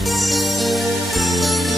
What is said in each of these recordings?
Música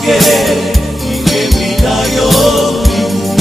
함께 이깁니다 영리구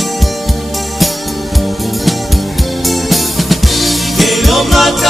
이게 엄마다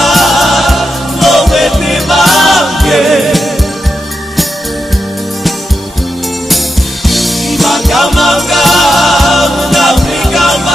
너의 내 맘에 마가마가 나비가마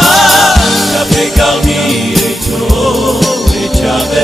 나비가미에 줘 외차베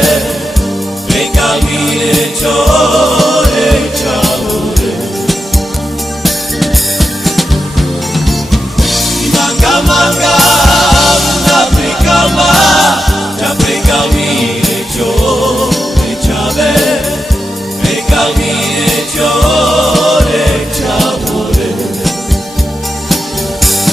베가미에 줘